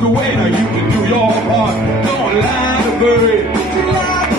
the way. Now you can do your part. Don't lie to Bird.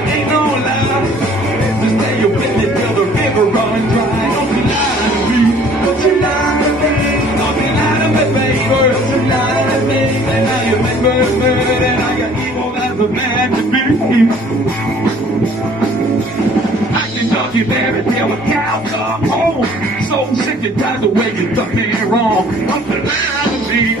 Lucky baby till the cow come home. So sick and tired of you done me wrong. I'm you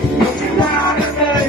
lie to me.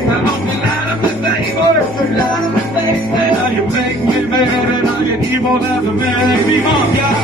You make me mad and I get evil as a man. Baby, oh God.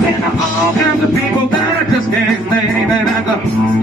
The and all kinds of people that I just can't stand. And I go,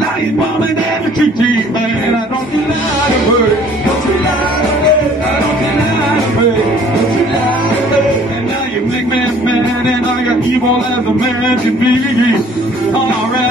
lying woman and tree tree man. I don't lie to me. Don't you lie to. I don't lie to me. Don't you lie to. And now you make me mad and I got evil as a man can be. Alright.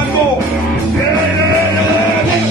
One more.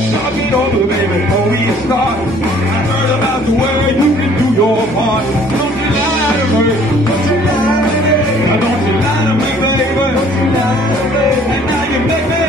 Stop it over, baby, before we start. I heard about the way you can do your part. Don't you lie to me. Don't you lie to me. Don't you lie to me, baby. Don't you lie to me. And now you make me,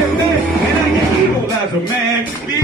and now you evil as a man. Be